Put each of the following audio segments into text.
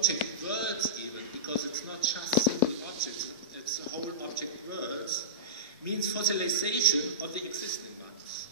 object worlds even, because it's not just single objects, it's whole object words, means fossilization of the existing ones.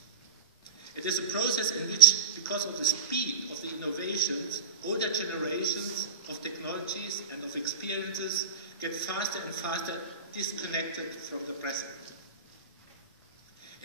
It is a process in which, because of the speed of the innovations, older generations of technologies and of experiences get faster and faster disconnected from the present.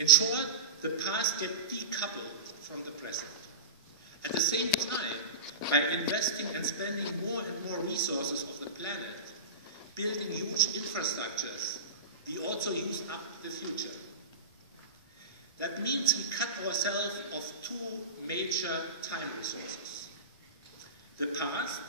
In short, the past get decoupled from the present. At the same time, by investing and spending more and more resources of the planet, building huge infrastructures, we also use up the future. That means we cut ourselves of two major time resources. The past,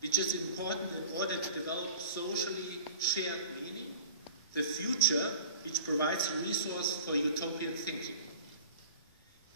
which is important in order to develop socially shared meaning. The future, which provides a resource for utopian thinking.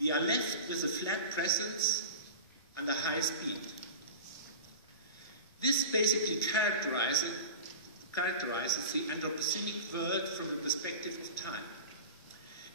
We are left with a flat presence and a high speed. This basically characterizes, characterizes the Anthropocenic world from the perspective of time.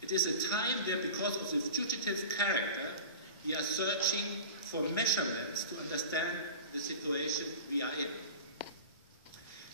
It is a time where, because of the fugitive character, we are searching for measurements to understand the situation we are in.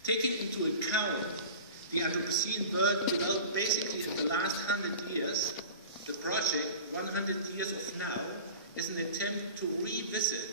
Taking into account the Anthropocene world developed basically in the last hundred years, the project 100 Years of Now is an attempt to revisit,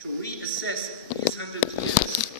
to reassess these hundred years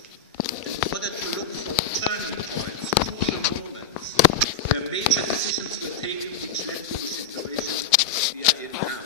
in order to look for turning points, crucial moments, where major decisions were taken which led to the situation we are in now.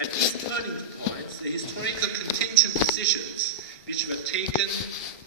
At these turning points, the historical contingent decisions which were taken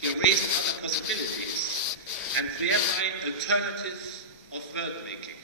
erased other possibilities and thereby alternatives of world making.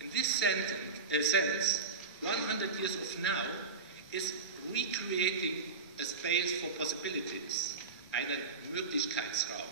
In this sense, uh, sense 100 years of now is recreating a space for possibilities, einen Möglichkeitsraum,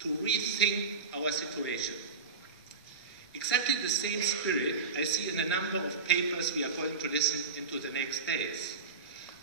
to rethink our situation. Exactly the same spirit I see in a number of papers we are going to listen into the next days.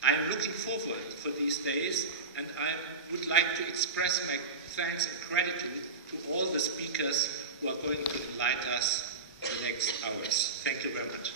I am looking forward for these days and I would like to express my thanks and gratitude to all the speakers who are going to enlighten us in the next hours. Thank you very much.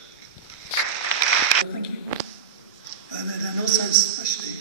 Thank you, Bernd, and also especially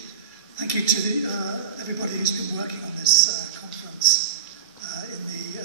thank you to the, uh, everybody who's been working on this uh, conference uh, in the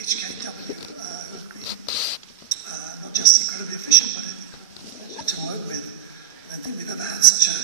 HKW, uh, who've been uh, not just incredibly efficient, but a pleasure to work with. I don't think we've ever had such a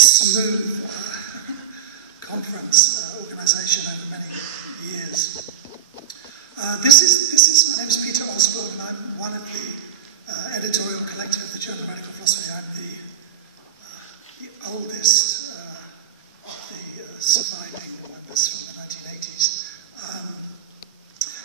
smooth uh, conference organisation over many years. this is this is my name is Peter Osborne, and I'm one of the uh, editorial collective of the Journal of Radical Philosophy. I'm the, uh, the oldest uh, of the surviving members from the 1980s. Um,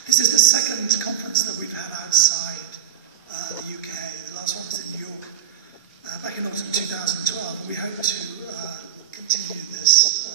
this is the second conference that we've had outside the UK. The last one was in New York back in autumn 2012, and we hope to continue this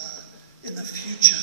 in the future.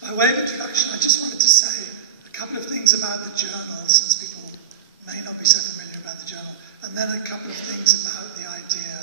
By way of introduction, I just wanted to say a couple of things about the journal, since people may not be so familiar about the journal, and then a couple of things about the idea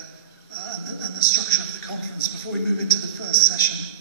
uh, and, the, and, the, structure of the conference before we move into the first session.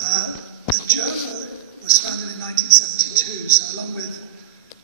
Uh, the journal was founded in 1972, so along with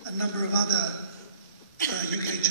a number of other uh, UK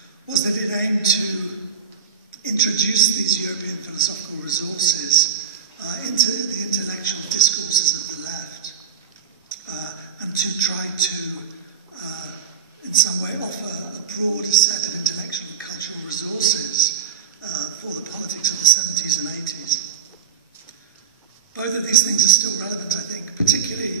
Both of these things are still relevant, I think, particularly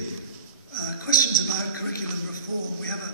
uh, questions about curriculum reform. We have a,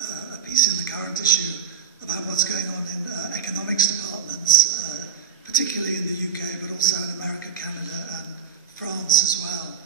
uh, a, piece in the current issue about what's going on in uh, economics departments, uh, particularly in the UK, but also in America, Canada, and France as well,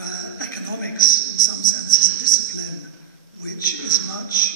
where economics, in some sense, is a discipline which is much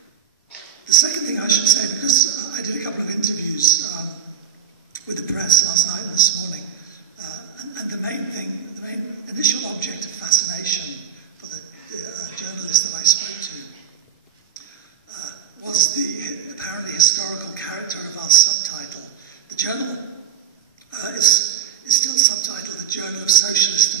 journal of socialist.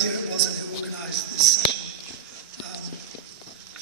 Dana was who organised this session. Um,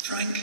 Frank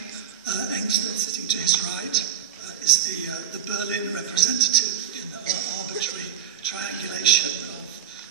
uh, sitting to his right, uh, is the, uh, the Berlin representative in our arbitrary triangulation of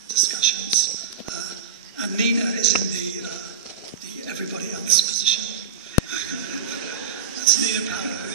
discussions. Uh, and Nina is in the, uh, the everybody else position. That's Nina Power,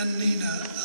and Nina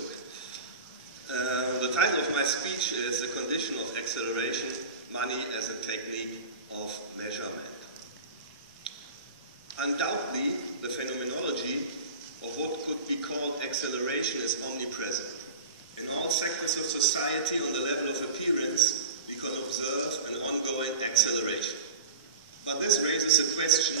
But this raises a question,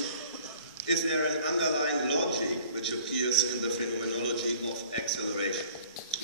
is there an underlying logic which appears in the phenomenology of acceleration?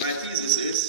My thesis is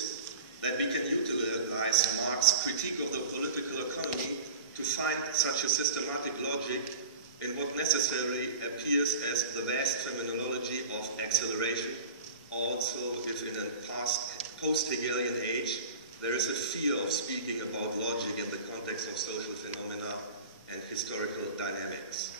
that we can utilize Marx's critique of the political economy to find such a systematic logic in what necessarily appears as the vast phenomenology of acceleration, also if in a post-Hegelian age there is a fear of speaking about logic in the context of social phenomena historical dynamics.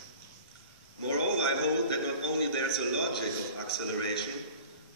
Moreover, I hold that not only there's a logic of acceleration,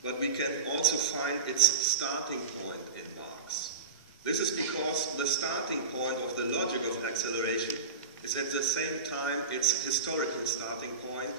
but we can also find its starting point in Marx. This is because the starting point of the logic of acceleration is at the same time its historical starting point,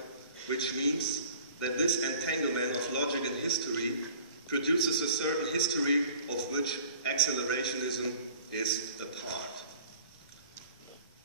which means that this entanglement of logic and history produces a certain history of which accelerationism is a part.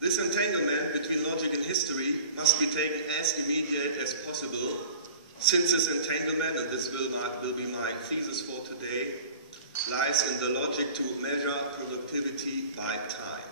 This entanglement between logic and history must be taken as immediate as possible, since this entanglement, and this will, not, will be my thesis for today, lies in the logic to measure productivity by time.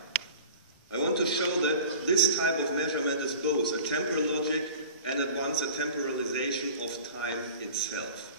I want to show that this type of measurement is both a temporal logic and at once a temporalization of time itself.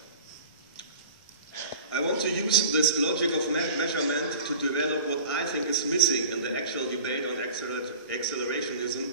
I want to use this logic of me measurement to develop what I think is missing in the actual debate on accelerationism,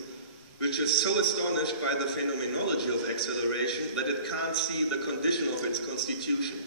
which is so astonished by the phenomenology of acceleration that it can't see the condition of its constitution.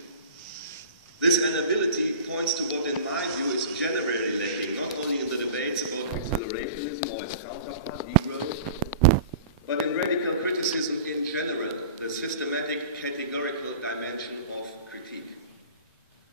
This inability points to what, in my view, is generally lacking, not only in the debates about accelerationism or its counterpart, degrowth, but in radical criticism in general, the systematic categorical dimension of critique.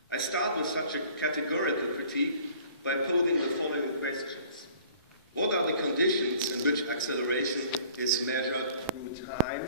I start with such a categorical critique by posing the following questions. What are the conditions in which acceleration is measured through time,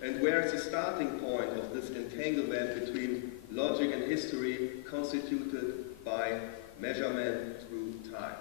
and where is the starting point of this entanglement between logic and history constituted by measurement through time.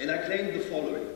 And I claim the following.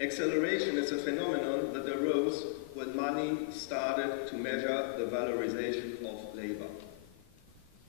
Acceleration is a phenomenon that arose when money started to measure the valorization of labor.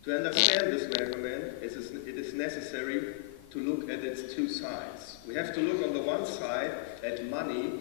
To understand this measurement, it is necessary to look at its two sides. We have to look on the one side at money,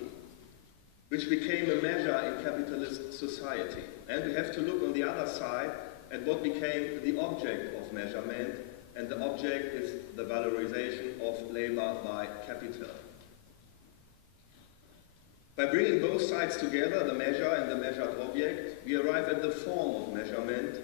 which became a measure in capitalist society. And we have to look on the other side at what became the object of measurement, and the object is the valorization of labor by capital. By bringing both sides together, the measure and the measured object, we arrive at the form of measurement.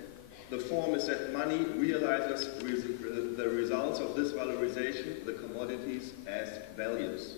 The form is that money realizes the results of this valorization, the commodities, as values.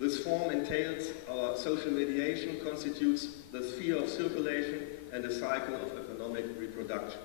This form entails our social mediation, constitutes the sphere of circulation and the cycle of economic reproduction.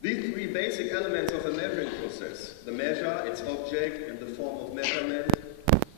These three basic elements of a measuring process, the measure, its object, and the form of measurement,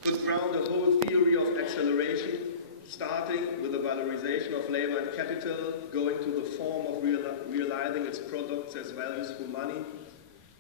could ground a whole theory of acceleration, starting with the valorization of labor and capital, going to the form of real, realizing its products as values for money,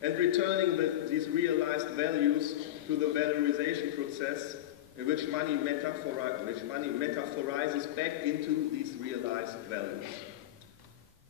and returning the, these realized values to the valorization process in which money, which money metaphorizes back into these realized values.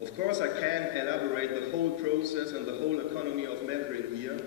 Of course, I can't elaborate the whole process and the whole economy of measuring here,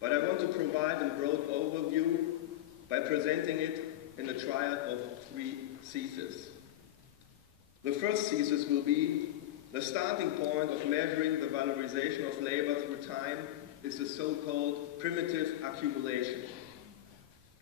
but I want to provide a broad overview by presenting it in the trial of three theses. The first thesis will be the starting point of measuring the valorization of labor through time is the so-called primitive accumulation.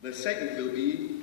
The second will be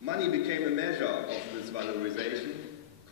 money became a measure of this valorization,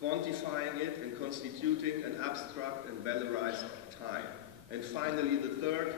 quantifying it and constituting an abstract and valorized time. And finally, the third,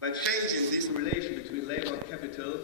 by changing this relation between labor and capital,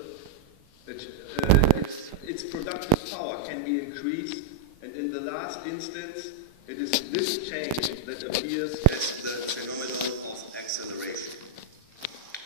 that, uh, its, its productive power can be increased, and in the last instance, it is this change that appears as the phenomenon of acceleration.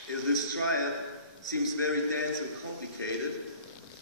If this triad, seems very dense and complicated,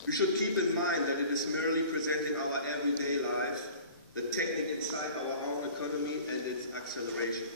we should keep in mind that it is merely presenting our everyday life, the technique inside our own economy and its acceleration.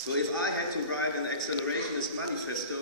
So if I had to write an accelerationist manifesto,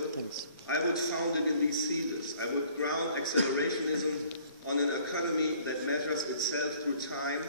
I would found it in these theses. I would ground accelerationism on an economy that measures itself through time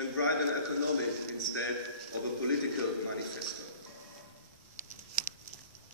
and write an economic instead of a political manifesto.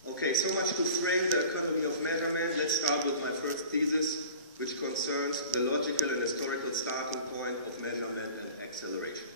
Okay, so much to frame the economy of measurement. Let's start with my first thesis, which concerns the logical and historical starting point of measurement and acceleration.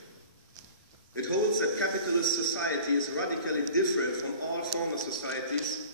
It holds that capitalist society is radically different from all former societies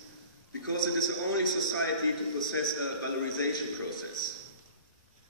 because it is the only society to possess a valorization process.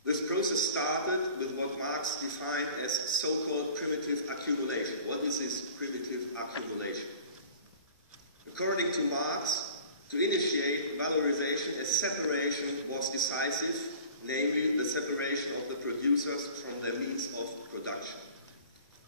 This process started with what Marx defined as so-called primitive accumulation. What is this primitive accumulation? According to Marx, to initiate valorization, a separation was decisive, namely the separation of the producers from their means of production.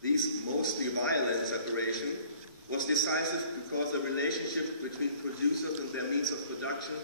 This mostly violent separation was decisive because the relationship between producers and their means of production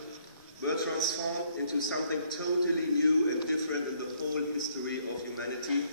were transformed into something totally new and different in the whole history of humanity,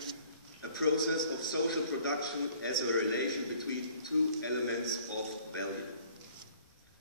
a process of social production as a relation between two elements of value.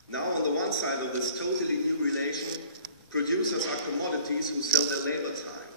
Now, on the one side of this totally new relation, producers are commodities who sell their labor time.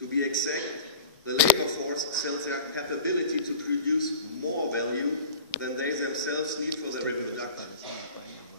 To be exact, the labor force sells their capability to produce more value than they themselves need for their reproduction.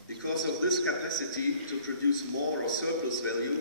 Because of this capacity to produce more or surplus value,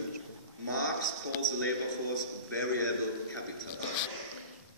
Marx calls the labor force variable capital.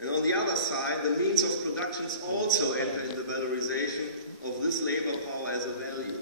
And on the other side, the means of production also enter in the valorization of this labor power as a value.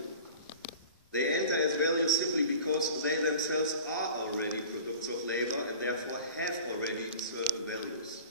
They enter as value simply because they themselves are already of labor and therefore have already certain values.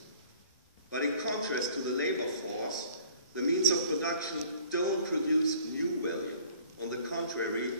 But in contrast to the labor force, the means of production don't produce new value. On the contrary,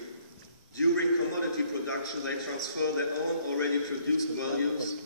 during commodity production, they transfer their own already produced values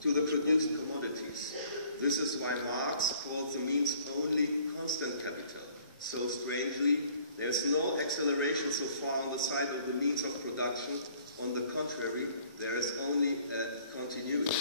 to the produced commodities. This is why Marx calls the means only constant capital. So strangely, there's no acceleration so far on the side of the means of production. On the contrary, there is only a continuity.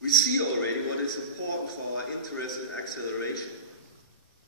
We see already what is important for our interest in acceleration.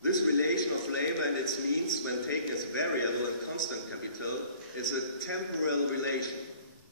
This relation of labor and its means, when taken as variable and constant capital, is a temporal relation,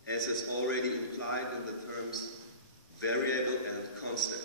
as is already implied in the terms variable and constant.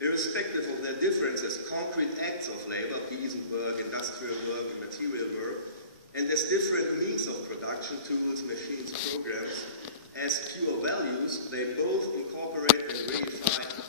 Irrespective of their differences, concrete acts of labor, peasant work, industrial work, and material work, and as different means of production, tools, machines, programs, as pure values, they both incorporate and reify time.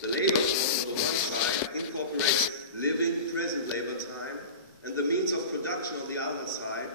The labor force on the one side incorporates living, present labor time, and the means of production on the other side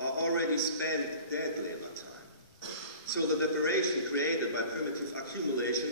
are already spent dead labor time. So the liberation created by primitive accumulation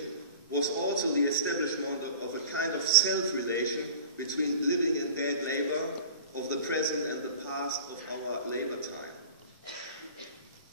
was also the establishment of a kind of self-relation between living and dead labor of the present and the past of our labor time.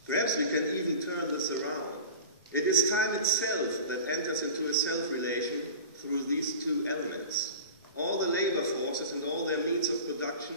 Perhaps we can even turn this around. It is time itself that enters into a self-relation through these two elements. All the labor forces and all their means of production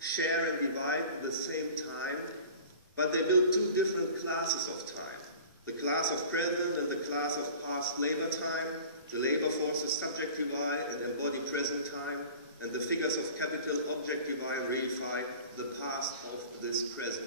share and divide the same time, but they build two different classes of time the class of present and the class of past labor time, the labor forces subjectify and embody present time, and the figures of capital objectify and reify the past of this present.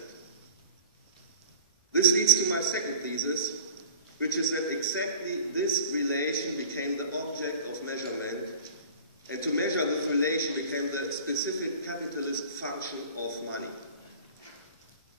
This leads to my second thesis, which is that exactly this relation became the object of measurement, and to measure this relation became the specific capitalist function of money.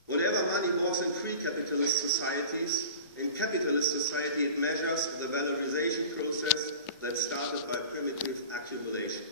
Whatever money was in pre-capitalist societies, in capitalist society, it measures the valorization process that started by primitive accumulation.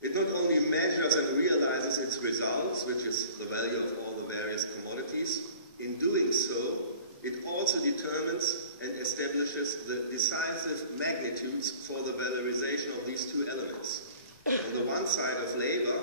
It not only measures and realizes its results, which is the value of all the various commodities, in doing so, it also determines and establishes the decisive magnitudes for the valorization of these two elements. On the one side of labor,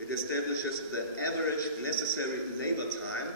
it establishes the average necessary labor time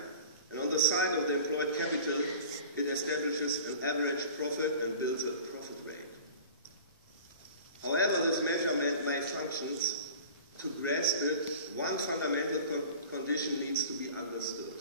and on the side of the employed capital, it establishes an average profit and builds a profit rate. However, this may. To grasp it, one fundamental con condition needs to be understood.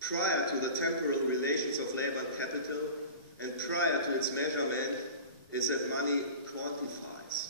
Prior to the temporal relations of labor and capital, and prior to its measurement, is that money quantifies.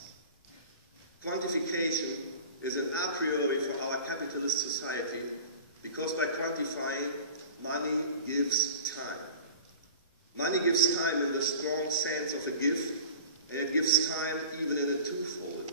Quantification is an a priori for our capitalist society because by quantifying, money gives time. Money gives time in the strong sense of a gift, and it gives time even in a twofold.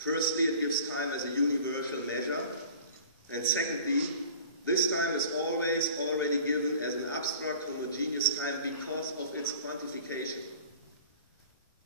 Firstly, it gives time as a universal measure, and secondly, this time is always already given as an abstract homogeneous time because of its quantification.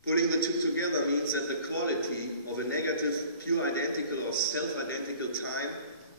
Putting the two together means that the quality of a negative, pure identical or self-identical time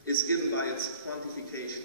is given by its quantification.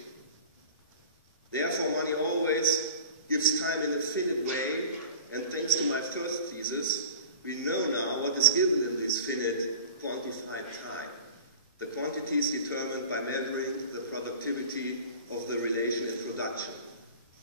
Therefore, money always gives time in a finite way, and thanks to my first thesis, we know now what is given in this finite quantified time. The quantity is determined by measuring the productivity of the relation in production.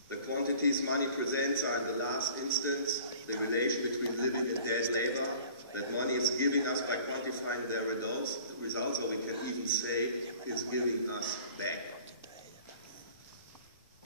The quantities money presents are in the last instance the relation between living and dead labor that money is giving us by quantifying their results, results or we can even say is giving us back.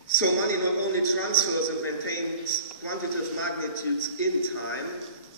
So money not only transfers and maintains quantitative magnitudes in time,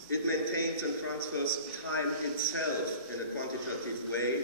it maintains and transfers time itself in a quantitative way,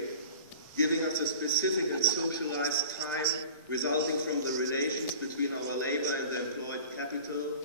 giving us a specific and socialized time resulting from the relations between our labor and the employed capital.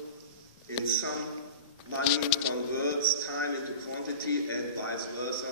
In sum, money converts time into quantity and vice versa,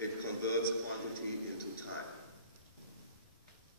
it converts quantity into time.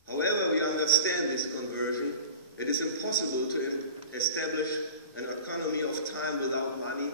However we understand this conversion, it is impossible to establish an economy of time without money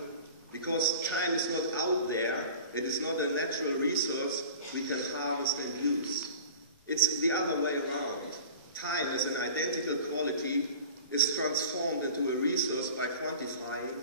because time is not out there, it is not a natural resource we can harvest and use. It's the other way around. time as an identical quality is transformed into a resource by quantifying,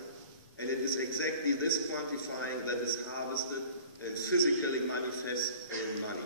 and it is exactly this quantifying that is harvested and physically manifest in money.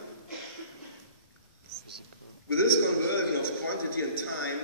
With this conversion of quantity and time,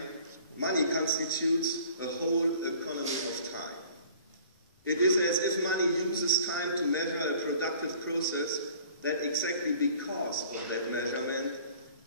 money constitutes a whole economy of time. It is as if money uses to measure a productive process that exactly because of that measurement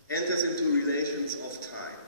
enters into relations of time.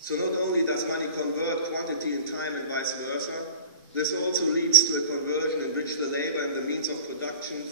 So not only does money convert quantity in time and vice versa, this also leads to a conversion in which the labor and the means of production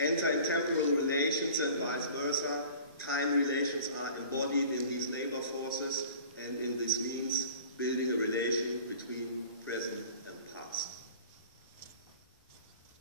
enter in temporal relations and vice versa. Time relations are embodied in these labor forces and in this means building a relation between present.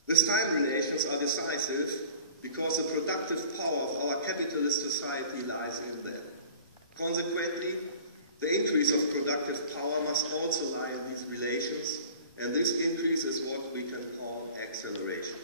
These time relations are decisive because the productive power of our capitalist society lies in them. Consequently, the increase of productive power must also lie in these relations, and this increase is what we can call acceleration.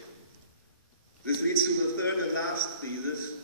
This leads to the third and last thesis.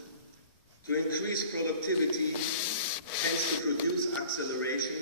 To increase productivity, hence to produce acceleration,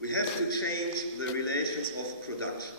we have to change the relations of production.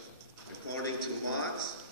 According to Marx,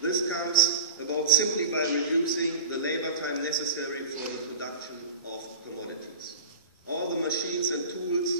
this comes about simply by reducing the labor time necessary for the production of commodities. All the machines and tools,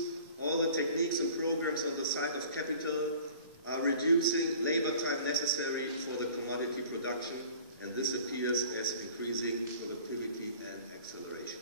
all the techniques and programs on the side of capital are reducing labor time necessary for the commodity production, and this appears as increasing productivity and acceleration.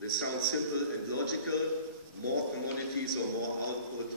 This sounds simple and logical, more commodities or more output.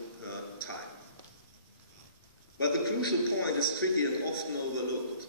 But the crucial point is tricky and often overlooked.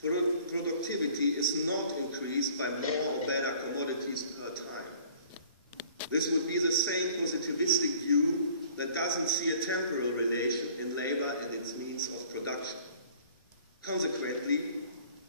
Pro productivity is not increased by more or better commodities per time. This would be the same positivistic view that doesn't see a temporal relation in labor and its means of production. Consequently,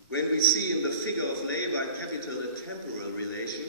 when we see in the figure of labor and capital a temporal relation,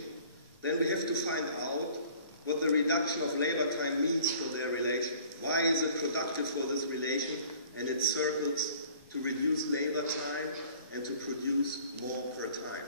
then we have to find out what the reduction of labor time means for their relation. Why is it productive for this relation and its circles to reduce labor time and to produce more per time?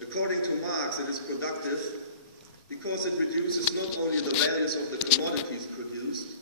According to Marx, it is productive because it reduces not only the values of the commodities produced,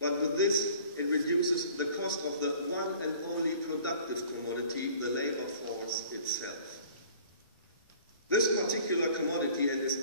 but with this, it reduces the cost of the one and only productive commodity, the labor force itself. This particular commodity and its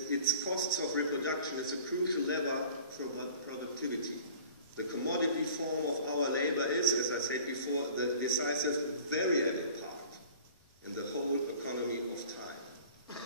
costs of reproduction is a crucial lever for productivity. The commodity form of our labor is, as I said before, the decisive variable part in the whole economy of time.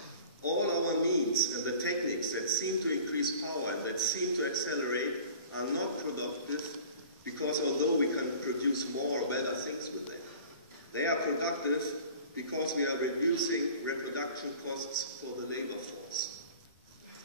All our means and the techniques that seem to increase power and that seem to accelerate are not productive because although we can produce more or better things with them, they are productive because we are reducing reproduction costs for the labor force.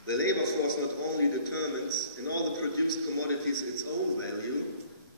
The labor force not only determines in all the produced commodities its own value,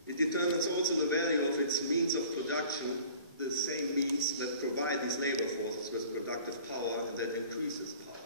it determines also the value of its means of production, the same means that provide these labor forces with productive power and that increases power.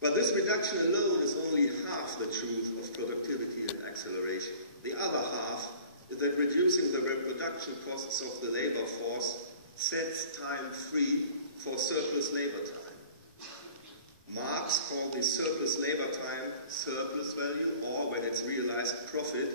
But this reduction alone is only half the truth of productivity and acceleration. The other half is that reducing the reproduction costs of the labor force sets time free for surplus labor time. Called the surplus labor time surplus value, or when it's realized, profit.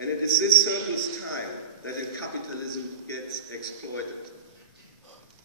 And it is this surplus time that in capitalism gets exploited.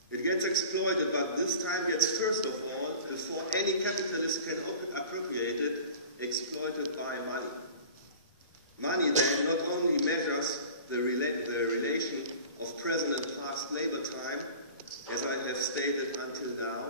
It gets exploited, but this time gets first of all, before any capitalist can appropriate it, exploited by money. Money then not only measures the, rela the relation of present and past labor time, as I have stated until now,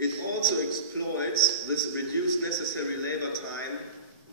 it also exploits this reduced necessary labor time,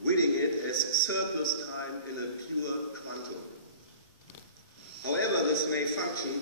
winning it as surplus time in a pure quantum. However this may function,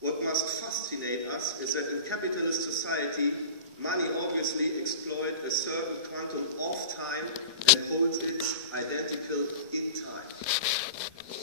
what must fascinate us is that in capitalist society, Money obviously exploits a certain quantum of time and holds it identical in time.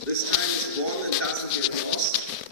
This time is won and doesn't get lost,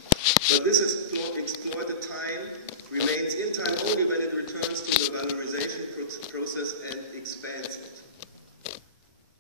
but this is exploited time remains in time only when it returns to the valorization process and expands it.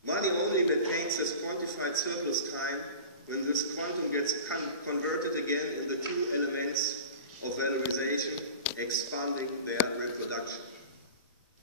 Money only maintains this quantified surplus time when this quantum gets con converted again in the two elements of valorization expanding their reproduction.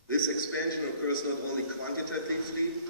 This expansion occurs not only quantitatively,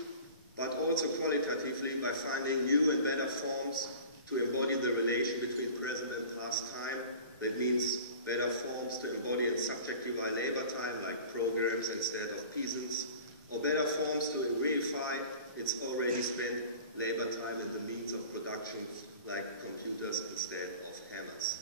but also qualitatively by finding new and better forms to embody the relation between present and past time. That means better forms to embody and subjectify labor time, like programs instead of peasants, or better forms to reify its already spent labor time in the means of production, like computers instead of hammers.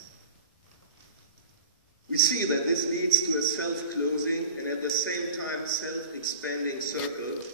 We see that this leads to a self-closing and at the same time self-expanding circle,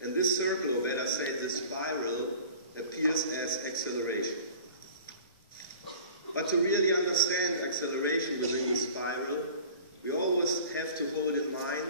and this circle, or better say this spiral, appears as acceleration. But to really understand acceleration within the spiral, we always have to hold in mind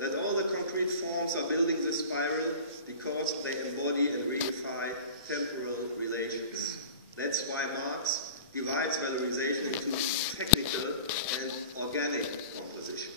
that all the concrete forms are building this spiral because they embody and reify temporal relations. That's why Marx divides valorization into technical and organic composition.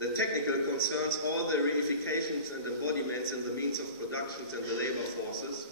The technical concerns all the reifications and embodiments in the means of productions and the labor forces,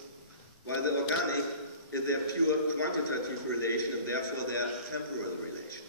while the organic is their pure quantitative relation and therefore their temporal relation.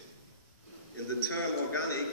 In the term organic,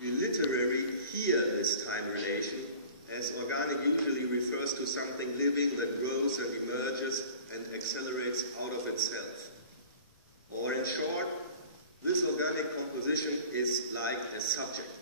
we literally hear this time relation, as organic usually refers to something living that grows and emerges and accelerates out of itself. Or in short, this organic composition is like a subject.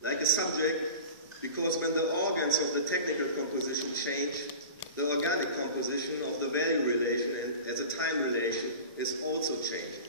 Like a subject, because when the organs of the technical composition change, the organic composition of the value relation and as a time relation is also changing.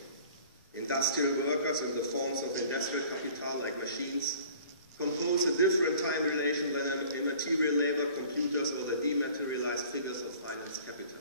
Industrial workers in the forms of industrial capital like machines compose a different time relation than immaterial labor, computers, or the dematerialized figures of finance capital.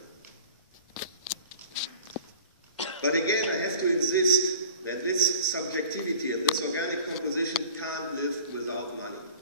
But again, I have to insist that this subjectivity and this organic composition can't live without money.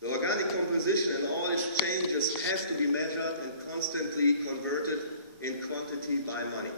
The organic composition and all its changes have to be measured and constantly converted in quantity by money.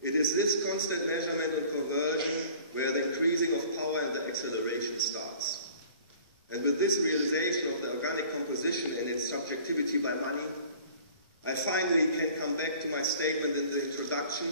It is this constant measurement and conversion where the increasing of power and the acceleration starts. And with this realization of the organic composition and its subjectivity by money, I finally can come back to my statement in the introduction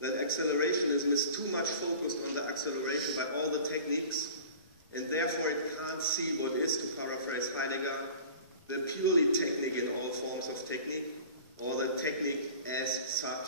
that accelerationism is too much focused on the acceleration by all the techniques and therefore it can't see what is, to paraphrase Heidegger, the purely technique in all forms of technique, or the technique as such,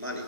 money.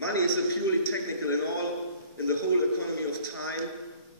Money is a purely technical in all, in the whole economy of time,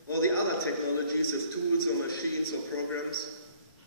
all the other technologies of tools or machines or programs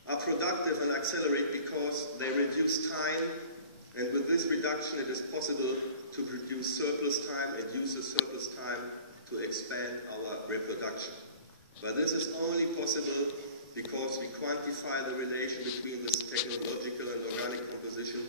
are productive and accelerate because they reduce time, and with this reduction it is possible to produce surplus time and use the surplus time to expand our reproduction. But this is only possible because we quantify the relation between this technological and organic composition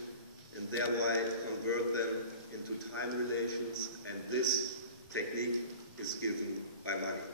and thereby convert them into time relations, and this technique is given by money.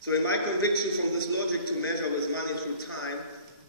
So in my conviction from this logic to measure with money through time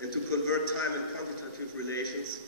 and to convert time and quantitative relations,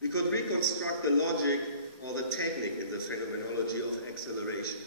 we could reconstruct the logic or the technique in the phenomenology of acceleration.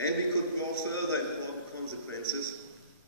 And we could draw further important consequences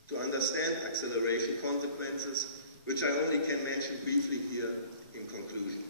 to understand acceleration consequences, which I only can mention briefly here in conclusion.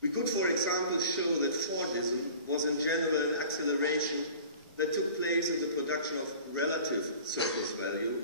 We could, for example, show that Fordism was in general an acceleration that took place in the production of relative surplus value,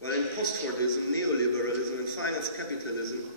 while in post-Fordism, neoliberalism, and finance capitalism,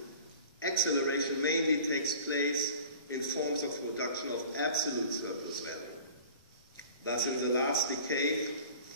acceleration mainly takes place in forms of production of absolute surplus value. Thus, in the last decade,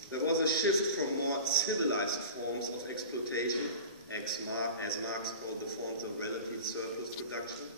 there was a shift from more civilized forms of exploitation, as Marx called the forms of relative surplus production,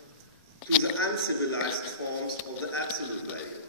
to the uncivilized forms of the absolute value.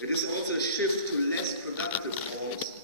It is also a shift to less productive forms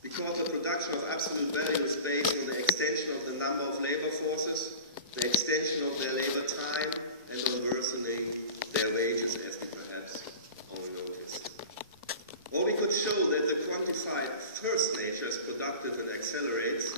because the production of absolute value is based on the extension of the number of labor forces, the extension of their labor time, and on worsening their wages, as or we could show that the quantified first nature is productive and accelerates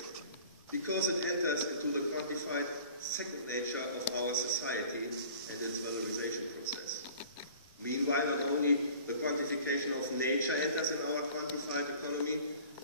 because it enters into the quantified second nature of our society and its valorization process. Meanwhile, not only the quantification of nature enters in our quantified economy,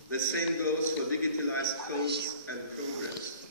the same goes for digitalized codes and programs.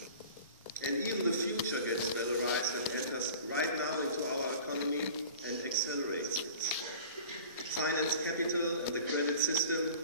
And even the future gets valorized and enters right now into our economy and accelerates finance capital and the credit system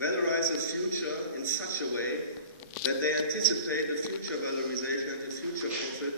valorize the future in such a way that they anticipate a future valorization and a future profit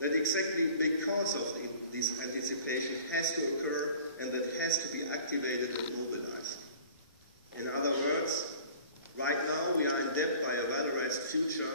that exactly because of this anticipation has to occur and that has to be activated and mobilized. In other words, right now we are in debt by a valorized future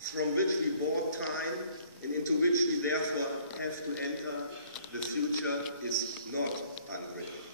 from which we bought time and into which we therefore have to enter. The future is not unwritten.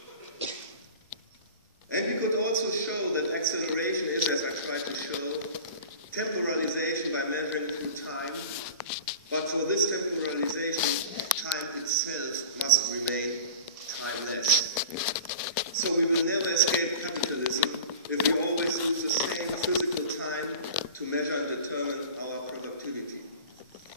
And we could also show that acceleration is, as I tried to show, temporalization by measuring through time. But for this temporalization, time itself must remain timeless. So we will never escape